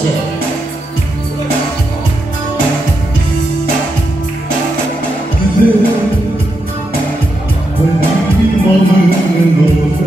그렇지. 이 머무는 곳에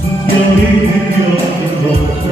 숨결이 느껴진 곳에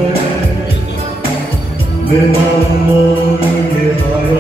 내 마음 모르게 하여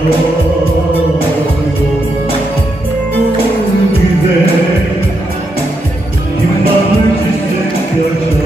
그대 긴 밤을 지새겨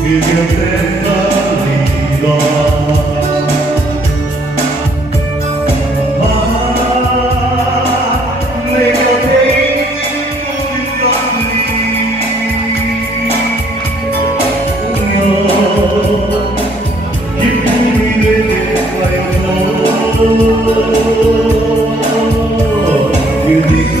그리고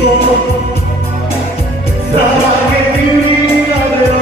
사랑의 유리가 되어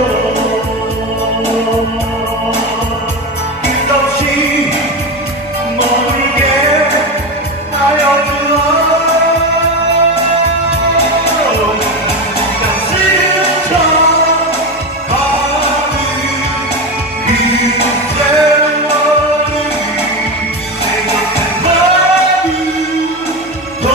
끝없이 멀게 하여 주어 눈물은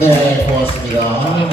네, 고맙습니다.